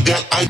got, I.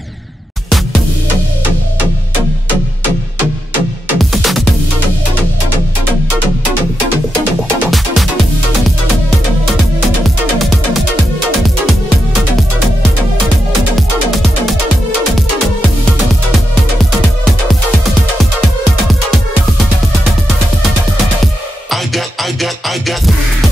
I got, I got, I got.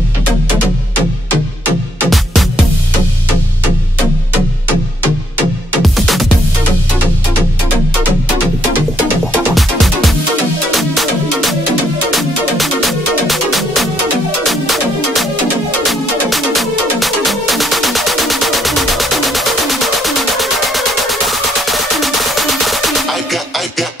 got, I got.